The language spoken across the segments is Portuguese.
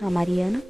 sou a Mariana.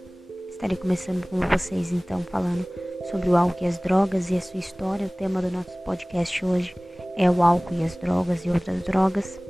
Estarei começando com vocês então falando sobre o álcool e as drogas e a sua história. O tema do nosso podcast hoje é o álcool e as drogas e outras drogas.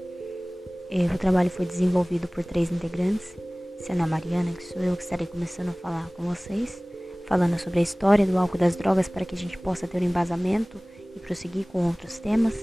É, o trabalho foi desenvolvido por três integrantes, sendo a Mariana, que sou eu que estarei começando a falar com vocês, falando sobre a história do álcool e das drogas para que a gente possa ter um embasamento e prosseguir com outros temas.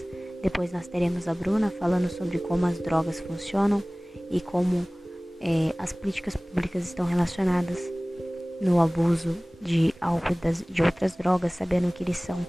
Depois nós teremos a Bruna falando sobre como as drogas funcionam e como é, as políticas públicas estão relacionadas no abuso de álcool das, de outras drogas, sabendo que eles são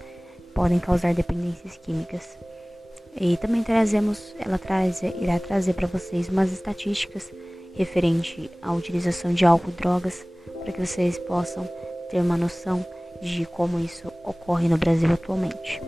podem causar dependências químicas. E também trazemos, ela traz, irá trazer para vocês umas estatísticas referente à utilização de álcool e drogas, para que vocês possam ter uma noção de como isso ocorre no Brasil atualmente.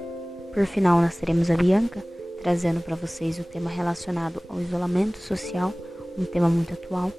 Por final, nós teremos a Bianca trazendo para vocês o tema relacionado ao isolamento social um tema muito atual,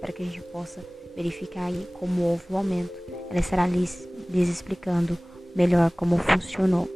para que a gente possa verificar aí como houve o aumento. Ela estará lhes, lhes explicando melhor como funcionou.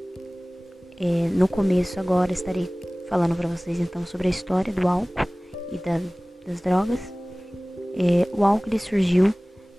É, no começo agora estarei falando para vocês então sobre a história do álcool e da, das drogas. É, o álcool ele surgiu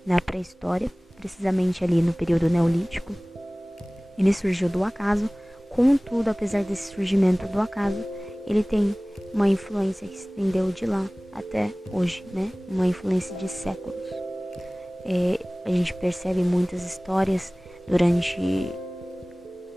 na pré-história, precisamente ali no período neolítico. Ele surgiu do acaso, contudo, apesar desse surgimento do acaso, ele tem uma influência que se estendeu de lá até hoje, né? Uma influência de séculos. É, a gente percebe muitas histórias durante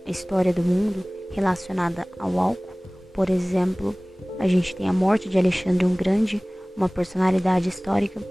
a história do mundo relacionada ao álcool. Por exemplo, a gente tem a morte de Alexandre o Grande, uma personalidade histórica.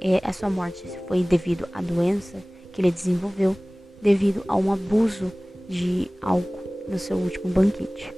É, a sua morte foi devido à doença que ele desenvolveu devido a um abuso de álcool no seu último banquete.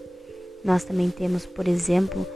Nós também temos, por exemplo,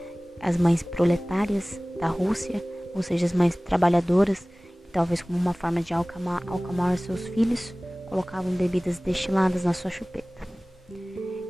as mães proletárias da Rússia, ou seja, as mães trabalhadoras, que talvez como uma forma de acalmar, acalmar seus filhos, colocavam bebidas destiladas na sua chupeta.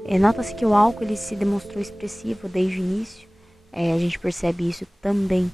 É, Nota-se que o álcool ele se demonstrou expressivo desde o início. É, a gente percebe isso também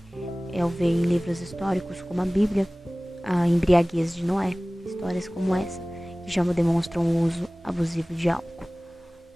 é, ao ver em livros históricos como a Bíblia, a embriaguez de Noé, histórias como essa, que já demonstram o uso abusivo de álcool.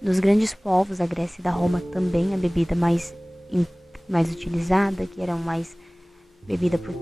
Nos grandes povos da Grécia e da Roma também a bebida mais mais utilizada, que era mais bebida por,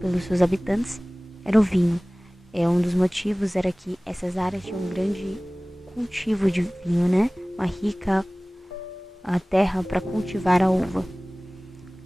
pelos seus habitantes, era o vinho. É, um dos motivos era que essas áreas tinham um grande cultivo de vinho, né? Uma rica a terra para cultivar a uva.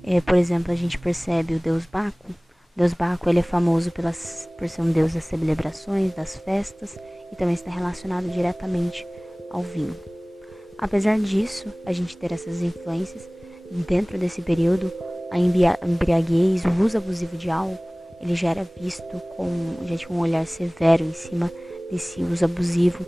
É, por exemplo, a gente percebe o deus Baco. O deus Baco ele é famoso pelas, por ser um deus das celebrações, das festas e também está relacionado diretamente ao vinho. Apesar disso, a gente ter essas influências, Dentro desse período, a embriaguez, o uso abusivo de álcool, ele já era visto com já tinha um olhar severo em cima desse uso abusivo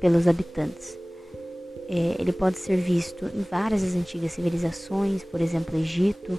pelos habitantes. É, ele pode ser visto em várias das antigas civilizações, por exemplo, Egito,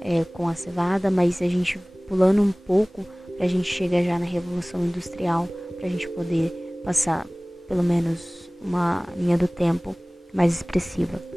é, com a cevada, mas a gente pulando um pouco para a gente chegar já na Revolução Industrial, para a gente poder passar pelo menos uma linha do tempo mais expressiva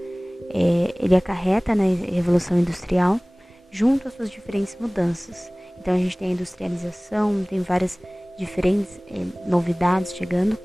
é, ele acarreta na Revolução Industrial junto às suas diferentes mudanças. Então a gente tem a industrialização, tem várias diferentes é, novidades chegando.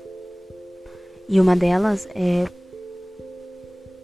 E uma delas é,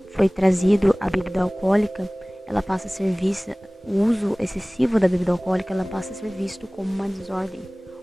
foi trazido a bebida alcoólica, ela passa a ser vista, o uso excessivo da bebida alcoólica, ela passa a ser visto como uma desordem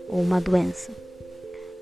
ou uma doença.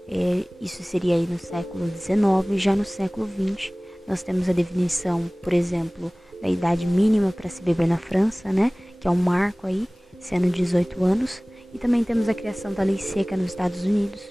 É, isso seria aí no século XIX, já no século XX nós temos a definição, por exemplo, da idade mínima para se beber na França, né? Que é um marco aí, sendo 18 anos. E também temos a criação da lei seca nos Estados Unidos,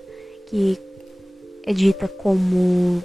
que é dita como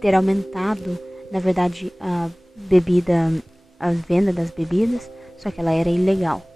ter aumentado, na verdade, a bebida, a venda das bebidas, só que ela era ilegal.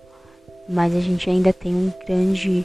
Mas a gente ainda tem um grande,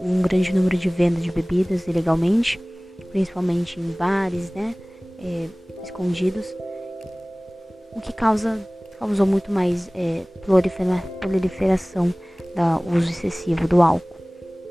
um grande número de vendas de bebidas ilegalmente, principalmente em bares, né? É, escondidos, o que causa, causou muito mais é, prolifera, proliferação do uso excessivo do álcool,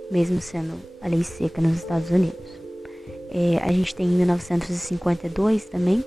mesmo sendo a lei seca nos Estados Unidos. É, a gente tem em 1952 também,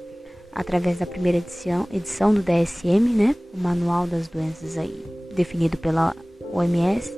através da primeira edição, edição do DSM, né, o Manual das Doenças aí, definido pela OMS,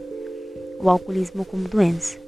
o alcoolismo como doença.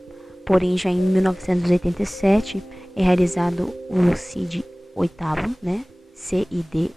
Porém, já em 1987 é realizado o CID oitavo, né, CID-8,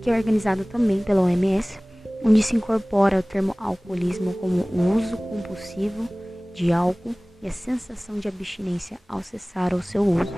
que é organizado também pela OMS, onde se incorpora o termo alcoolismo como o uso compulsivo de álcool e a sensação de abstinência ao cessar o seu uso.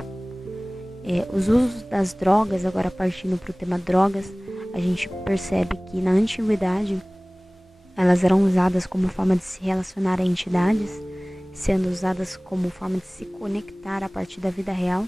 É, os usos das drogas, agora partindo para o tema drogas, a gente percebe que na antiguidade elas eram usadas como forma de se relacionar a entidades, sendo usadas como forma de se conectar a partir da vida real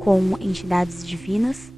com entidades divinas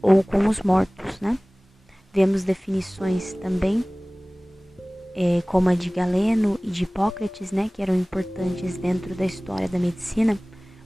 ou com os mortos, né? Vemos definições também é, como a de Galeno e de Hipócrates, né, que eram importantes dentro da história da medicina,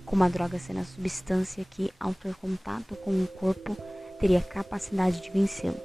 como a droga sendo a substância que, ao ter contato com o corpo, teria capacidade de vencê-lo.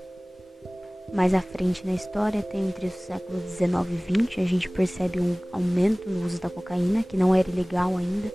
Mais à frente na história, até entre os séculos 19 e 20, a gente percebe um aumento no uso da cocaína, que não era ilegal ainda.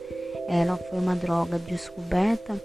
Ela foi uma droga descoberta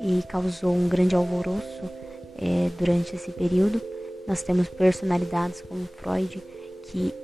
e causou um grande alvoroço é, durante esse período. Nós temos personalidades como Freud, que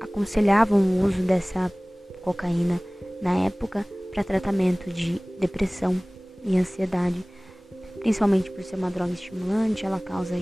aconselhavam o uso dessa cocaína na época para tratamento de depressão e ansiedade, principalmente por ser uma droga estimulante, ela causa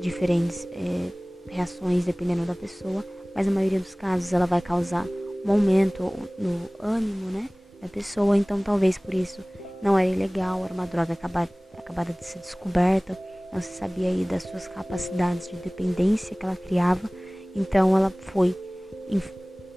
diferentes é, reações dependendo da pessoa, mas na maioria dos casos ela vai causar um aumento no ânimo, né, da pessoa, então talvez por isso não era ilegal, era uma droga acabada, acabada de ser descoberta, não se sabia aí das suas capacidades de dependência que ela criava então ela foi,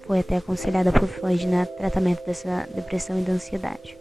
foi até aconselhada por Freud no tratamento dessa depressão e da ansiedade.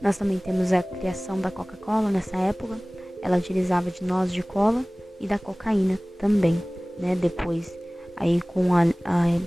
Nós também temos a criação da Coca-Cola nessa época. Ela utilizava de noz de cola e da cocaína também, né? Depois, aí com a, a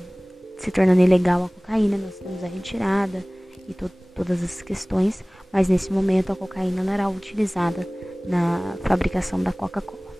se tornando ilegal a cocaína, nós temos a retirada e to todas as questões, mas nesse momento a cocaína não era utilizada na fabricação da Coca-Cola.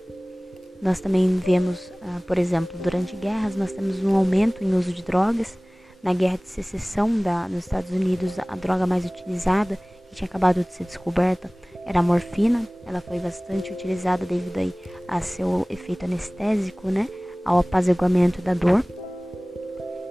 Nós também vemos, uh, por exemplo, durante guerras, nós temos um aumento em uso de drogas. Na guerra de secessão da, nos Estados Unidos, a droga mais utilizada, que tinha acabado de ser descoberta, era a morfina. Ela foi bastante utilizada devido aí a seu efeito anestésico, né, ao apaziguamento da dor.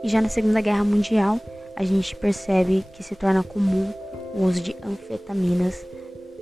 E já na Segunda Guerra Mundial, a gente percebe que se torna comum o uso de anfetaminas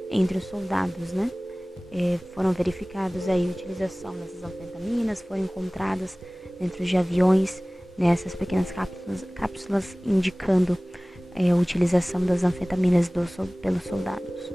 entre os soldados, né? é, foram verificados aí a utilização dessas anfetaminas, foram encontradas dentro de aviões nessas pequenas cápsulas, cápsulas indicando é, a utilização das anfetaminas do, pelos soldados.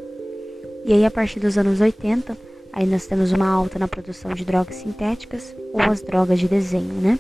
E aí a partir dos anos 80, aí nós temos uma alta na produção de drogas sintéticas ou as drogas de desenho, né?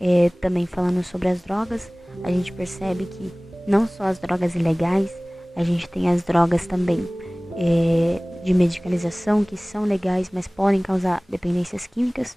É, também falando sobre as drogas, a gente percebe que não só as drogas ilegais, a gente tem as drogas também é, de medicalização que são legais, mas podem causar dependências químicas.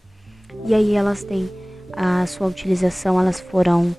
E aí elas têm a sua utilização, elas foram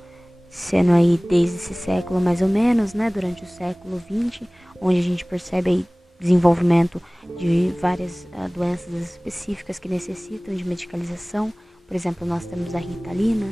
sendo aí desde esse século mais ou menos, né, durante o século 20, onde a gente percebe aí desenvolvimento de várias uh, doenças específicas que necessitam de medicalização. Por exemplo, nós temos a ritalina,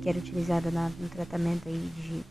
que era utilizada no tratamento aí de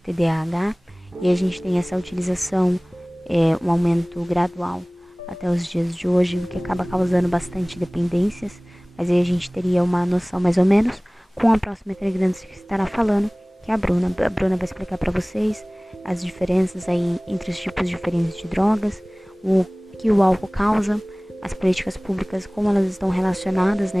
TDAH, e a gente tem essa utilização é, um aumento gradual até os dias de hoje, o que acaba causando bastante dependências, mas aí a gente teria uma noção mais ou menos com a próxima integrante que estará falando, que é a Bruna. A Bruna vai explicar para vocês as diferenças aí entre os tipos diferentes de drogas, o que o álcool causa, as políticas públicas, como elas estão relacionadas na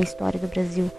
história do Brasil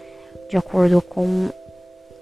de acordo com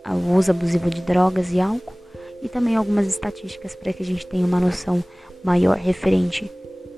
o uso abusivo de drogas e álcool, e também algumas estatísticas para que a gente tenha uma noção maior referente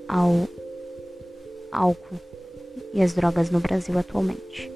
ao álcool e as drogas no Brasil atualmente.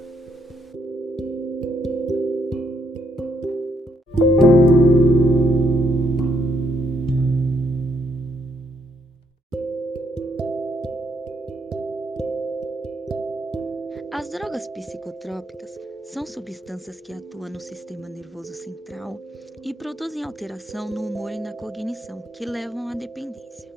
Psicotrópicas são substâncias que atuam no sistema nervoso central e produzem alteração no humor e na cognição, que levam à dependência.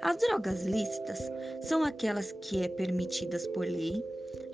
As drogas lícitas são aquelas que é permitidas por lei,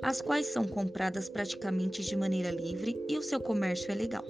as quais são compradas praticamente de maneira livre e o seu comércio é legal.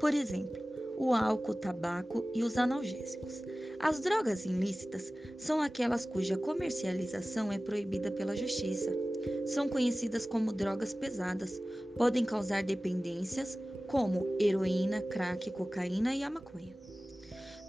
Por exemplo, o álcool, o tabaco e os analgésicos. As drogas ilícitas são aquelas cuja comercialização é proibida pela justiça. São conhecidas como drogas pesadas, podem causar dependências como heroína, crack, cocaína e a maconha.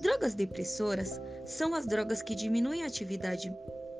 Drogas depressoras são as drogas que diminuem a atividade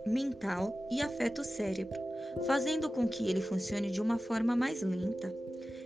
mental e afetam o cérebro, fazendo com que ele funcione de uma forma mais lenta.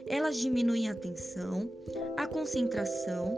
Elas diminuem a atenção, a concentração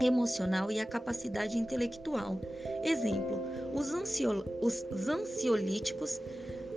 emocional e a capacidade intelectual. Exemplo: os, os ansiolíticos,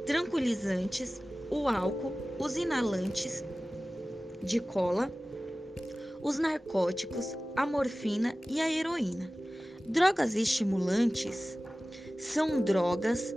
tranquilizantes, o álcool, os inalantes de cola, os narcóticos, a morfina e a heroína. Drogas estimulantes são drogas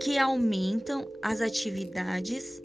que aumentam as atividades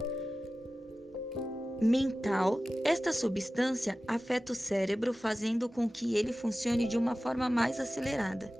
mental, esta substância afeta o cérebro, fazendo com que ele funcione de uma forma mais acelerada.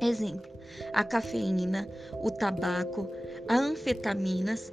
Exemplo: a cafeína, o tabaco, a anfetaminas,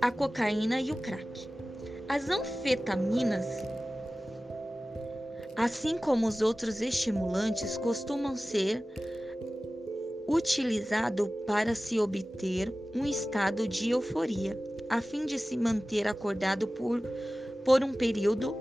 a cocaína e o crack. As anfetaminas, assim como os outros estimulantes, costumam ser utilizado para se obter um estado de euforia a fim de se manter acordado por, por um período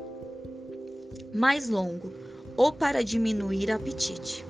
mais longo ou para diminuir o apetite.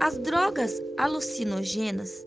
As drogas alucinogênas,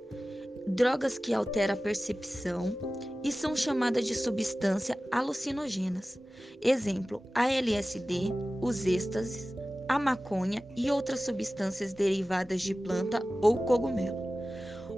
drogas que alteram a percepção e são chamadas de substâncias alucinogênas. Exemplo: a LSD, os êxtases, a maconha e outras substâncias derivadas de planta ou cogumelo.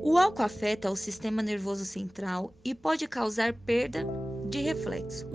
O álcool afeta o sistema nervoso central e pode causar perda de reflexo,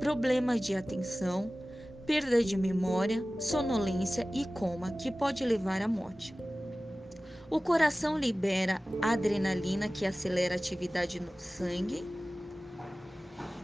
problemas de atenção, perda de memória, sonolência e coma, que pode levar à morte. O coração libera adrenalina que acelera a atividade no sangue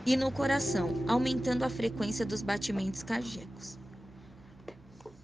e no coração, aumentando a frequência dos batimentos cardíacos.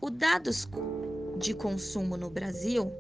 Os dados de consumo no Brasil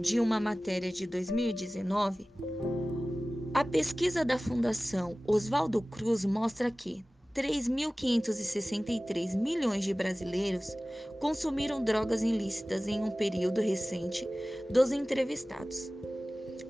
de uma matéria de 2019, a pesquisa da Fundação Oswaldo Cruz mostra que 3.563 milhões de brasileiros consumiram drogas ilícitas em um período recente dos entrevistados.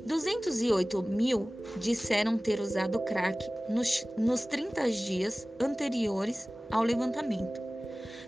208 mil disseram ter usado crack nos, nos 30 dias anteriores ao levantamento.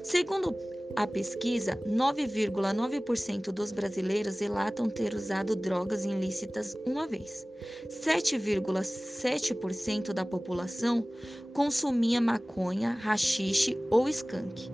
Segundo a pesquisa, 9,9% dos brasileiros relatam ter usado drogas ilícitas uma vez. 7,7% da população consumia maconha, rachixe ou skunk.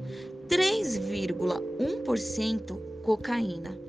3,1% cocaína.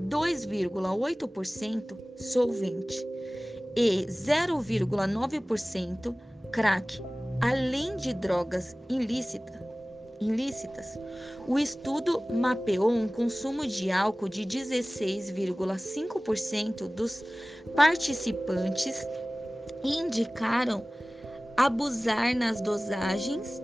2,8% solvente e 0,9% crack, além de drogas ilícitas ilícitas. O estudo mapeou um consumo de álcool de 16,5% dos participantes e indicaram abusar nas dosagens.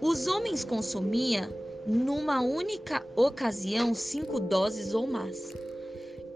Os homens consumiam numa única ocasião cinco doses ou mais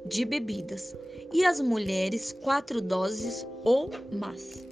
de bebidas e as mulheres quatro doses ou mais.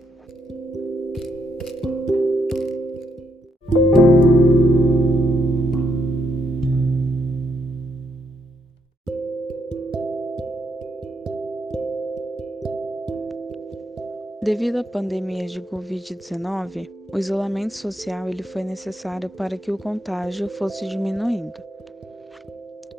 À pandemia de Covid-19, o isolamento social ele foi necessário para que o contágio fosse diminuindo.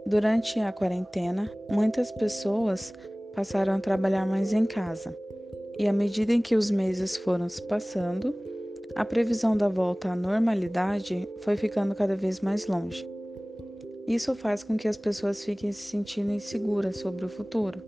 Durante a quarentena, muitas pessoas passaram a trabalhar mais em casa, e à medida em que os meses foram se passando, a previsão da volta à normalidade foi ficando cada vez mais longe. Isso faz com que as pessoas fiquem se sentindo inseguras sobre o futuro.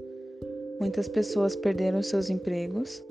Muitas pessoas perderam seus empregos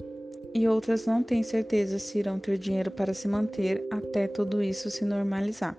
e outras não têm certeza se irão ter dinheiro para se manter até tudo isso se normalizar.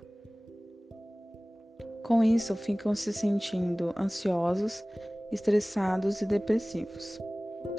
Com isso, ficam se sentindo ansiosos, estressados e depressivos,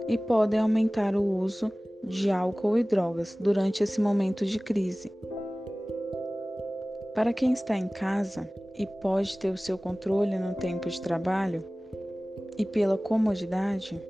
e podem aumentar o uso de álcool e drogas durante esse momento de crise. Para quem está em casa e pode ter o seu controle no tempo de trabalho e pela comodidade,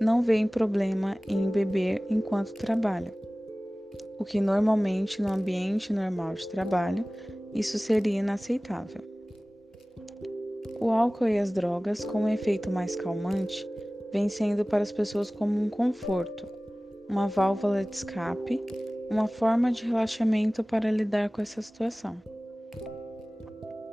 não veem problema em beber enquanto trabalha, o que normalmente no ambiente normal de trabalho isso seria inaceitável. O álcool e as drogas, com um efeito mais calmante, vêm sendo para as pessoas como um conforto, uma válvula de escape, uma forma de relaxamento para lidar com essa situação.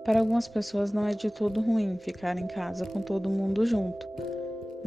Para algumas pessoas não é de todo ruim ficar em casa com todo mundo junto,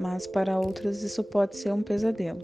mas para outras isso pode ser um pesadelo.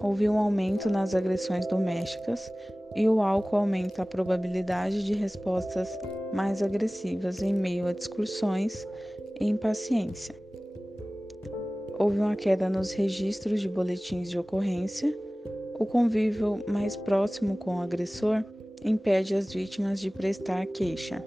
Houve um aumento nas agressões domésticas e o álcool aumenta a probabilidade de respostas mais agressivas em meio a discussões e impaciência. Houve uma queda nos registros de boletins de ocorrência. O convívio mais próximo com o agressor impede as vítimas de prestar queixa.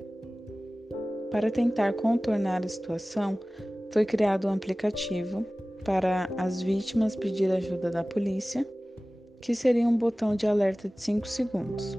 Para tentar contornar a situação, foi criado um aplicativo para as vítimas pedir ajuda da polícia, que seria um botão de alerta de 5 segundos.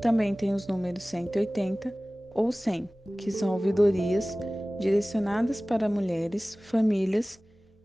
Também tem os números 180 ou 100, que são ouvidorias direcionadas para mulheres, famílias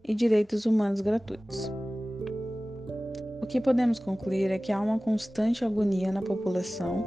e direitos humanos gratuitos. O que podemos concluir é que há uma constante agonia na população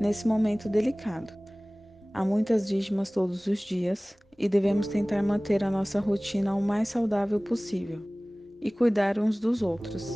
nesse momento delicado. Há muitas vítimas todos os dias e devemos tentar manter a nossa rotina o mais saudável possível e cuidar uns dos outros,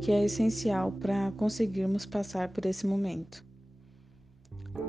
que é essencial para conseguirmos passar por esse momento.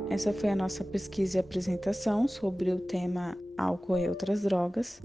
Essa foi a nossa pesquisa e apresentação sobre o tema álcool e outras drogas.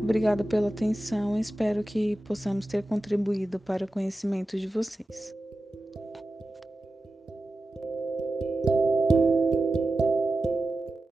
Obrigada pela atenção e espero que possamos ter contribuído para o conhecimento de vocês.